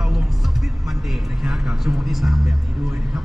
เราวงสวิตมันเดย์นะครับกับชั่วโมงที่ 3 แบบนี้ด้วยนะครับ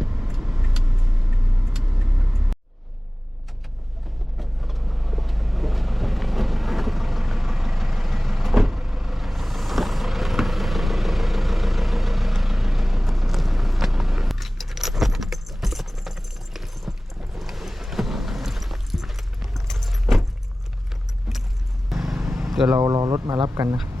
เดี๋ยวเรารอรถมารับกันนะครับ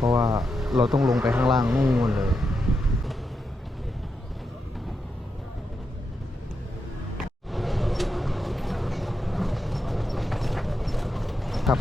เพราะว่าเราต้องลงไปข้างล่างนู่นเลย ครับ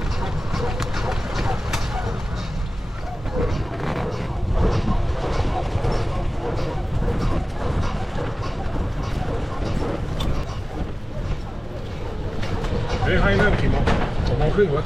เฮ้ยให้เริ่มกี่โมงสองโมงครึ่งวะ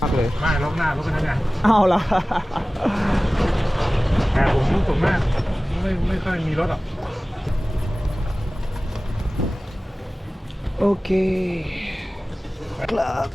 มากเลย ไม่ล็อกหน้ารถพนักงานเอาละแต่ผมส่วนมากไม่ไม่ค่อยมีรถหรอกโอเคครับ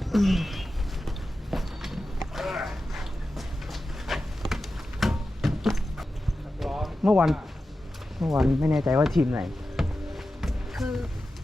เมื่อวันเมื่อวันไม่แน่ใจว่าทีมไหน คือ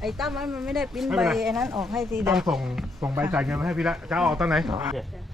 ไอ้ตั้มมันไม่ได้ปริ้นใบไอ้นั้นออกให้ทีเดีต้ยอวงส่งส่งใบจ่ายเงินมาให้พี่ละจะเอาออกตอนไหน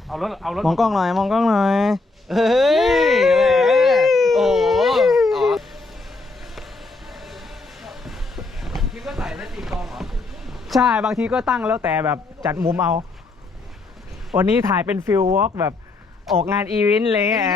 เอารถเอารถมองกล้องหน่อย มองกล้องหน่อย เฮ้ยโอ้พี่ก็ใส่แล้วตีกองเหรอ ใช่ บางทีก็ตั้งแล้วแต่แบบจัดมุมเอา วันนี้ถ่ายเป็นฟิลวอล์กแบบออกงานอีเวนต์เลยเอ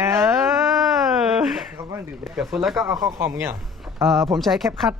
อเขาบ้างดื่มเกิดฟุตแล้วก็เอาเข้าคอมเงี้ยเหรอ เอ่อผมใช้แคปคัด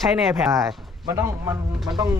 ใช้ใน iPad มันต้องมันมันต้อง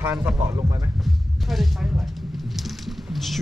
ทานสปอร์ตลงไปไหม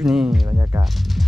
นี่บรรยากาศเป็นไงบ้าง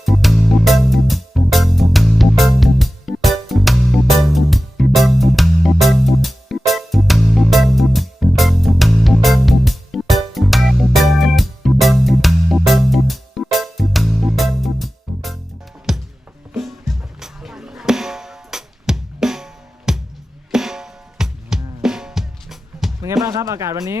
ครับอากาศวันนี้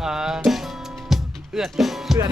อ่าเอื้อดเอือด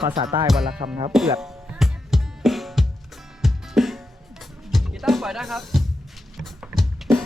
ภาษาใต้วันละคำนะครับเอือดกีตาร์ปล่อยได้ครับ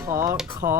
ขอขอ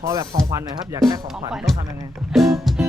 ขอแบบของขวัญหน่อยครับ อยากได้ของขวัญของขวัญต้องทำยังไง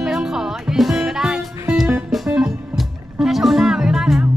ไม่ต้องขอยืนเฉยๆก็ได้แค่โชว์หน้าไปก็ได้แล้ว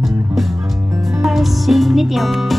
see นิดเดียว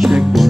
Check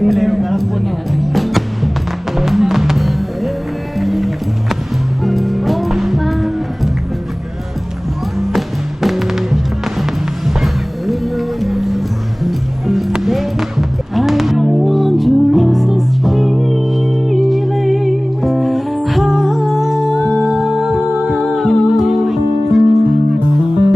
Hello,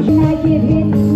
I get it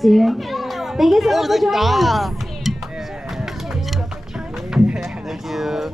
See you. Thank you so much for joining us. Thank you.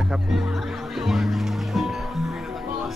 อยครับ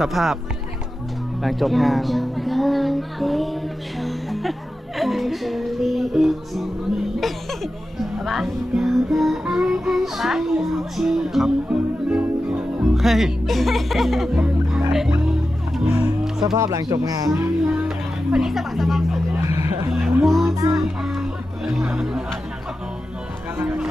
สภาพหลังจบงาน好吧，เฮ้ย สภาพหลังจบงาน คนนี้สะบักสะบอมสุดเลยนะ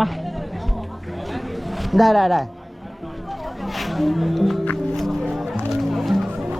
มา ได้ได้ได้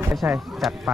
ไม่ใช่จัดไป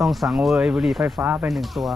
ต้องสั่งเวยบุหรี่ไฟฟ้าไปหนึ่งตัว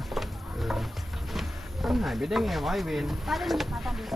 มันหายไปได้ไงวะไอเวน ป้าจะมีฟ้าตอนนี้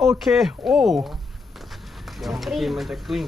โอเค โอ้ เดี๋ยวทีมมันจะกลิ้ง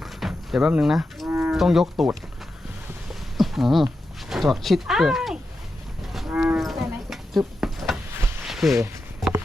เดี๋ยวแป๊บนึงนะ ต้องยกตูดอืมจอดชิดเกินได้ไหมจึ๊บโอเค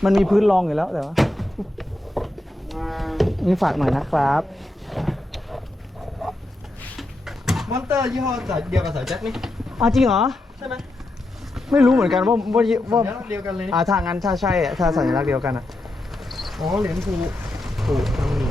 มันมีพื้นรองอยู่แล้วแต่ว่านี่ฝากหน่อยนะครับ มอนเตอร์ยี่ห้อสายเดียวกับสายแจ็คนี่อะจริงเหรอ ใช่ไหม ไม่รู้เหมือนกันว่าว่าว่าเดียวกันเลยนี่อ่าถ้างั้นถ้าใช่อะถ้าสัญลักษณ์เดียวกันอะ อ๋อ เหรียญถูกถูกทำนี่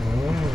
อืม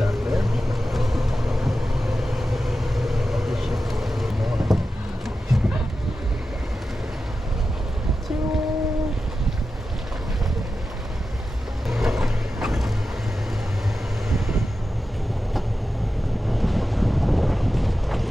จัดเลย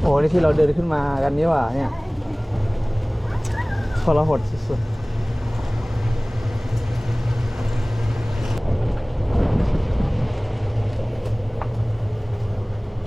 โอ้ นี่ที่เราเดินขึ้นมากันนี่หว่าเนี่ยทรหดสุดๆ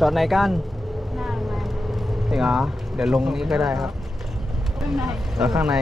จอดไหนกันหน้ามาจริงเหรอเดี๋ยวลงนี้ก็ได้ครับข้างในเดี๋ยวข้างใน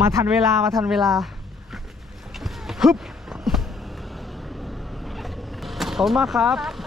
มาทันเวลามาทันเวลาฮึบขอบคุณมากครับ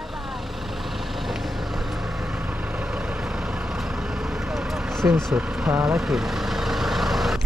สิ้นสุดภารกิจ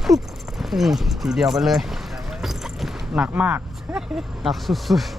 อุ๊บนี่ทีเดียวไปเลย หนักมาก หนักสุดๆ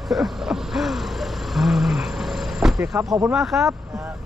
โอเคครับ ขอบคุณมากครับครับ